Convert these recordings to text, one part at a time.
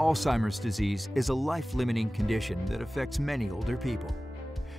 Alzheimer's disease is a life-limiting condition that affects many older people.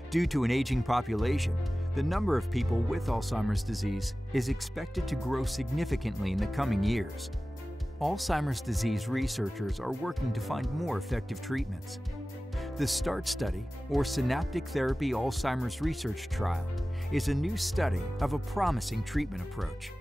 Due to an aging population, the number of people with Alzheimer's disease is expected to grow significantly in the coming years. Alzheimer's disease researchers are working to find more effective treatments. The START study, or Synaptic Therapy Alzheimer's Research Trial, is a new study of a promising treatment approach.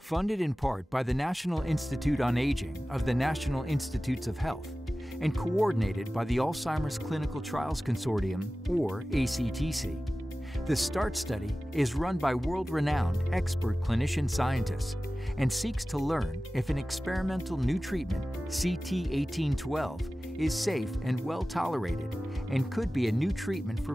Funded in part by the National Institute on Aging of the National Institutes of Health and coordinated by the Alzheimer's Clinical Trials Consortium, or ACTC. The START study is run by world-renowned expert clinician scientists and seeks to learn if an experimental new treatment, CT1812, is safe and well tolerated and could be a new treatment for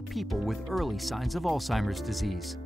people with early signs of Alzheimer's disease.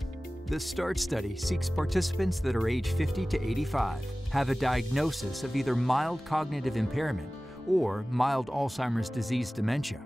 The START study seeks participants that are age 50 to 85, have a diagnosis of either mild cognitive impairment or mild Alzheimer's disease dementia,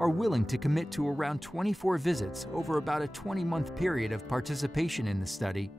are willing to commit to around 24 visits over about a 20-month period of participation in the study,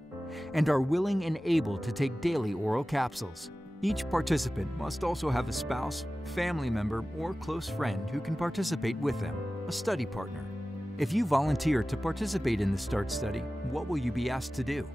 and are willing and able to take daily oral capsules. Each participant must also have a spouse, family member, or close friend who can participate with them, a study partner. If you volunteer to participate in the START study, what will you be asked to do?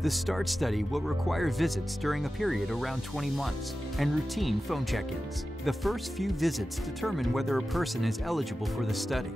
The START study will require visits during a period around 20 months and routine phone check-ins. The first few visits determine whether a person is eligible for the study.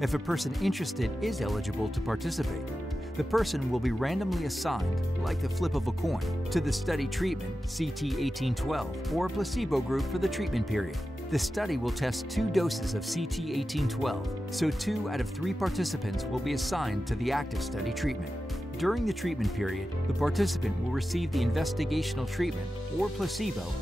If a person interested is eligible to participate, the person will be randomly assigned, like the flip of a coin, to the study treatment, CT1812, or placebo group for the treatment period. The study will test two doses of CT1812, so two out of three participants will be assigned to the active study treatment. During the treatment period, the participant will receive the investigational treatment, or placebo,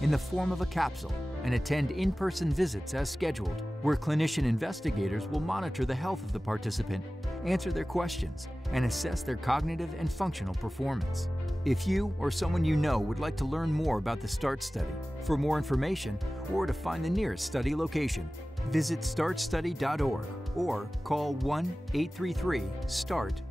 in the form of a capsule and attend in-person visits as scheduled, where clinician investigators will monitor the health of the participant, answer their questions, and assess their cognitive and functional performance. If you or someone you know would like to learn more about the START study, for more information, or to find the nearest study location, visit startstudy.org or call 1 833 START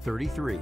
33.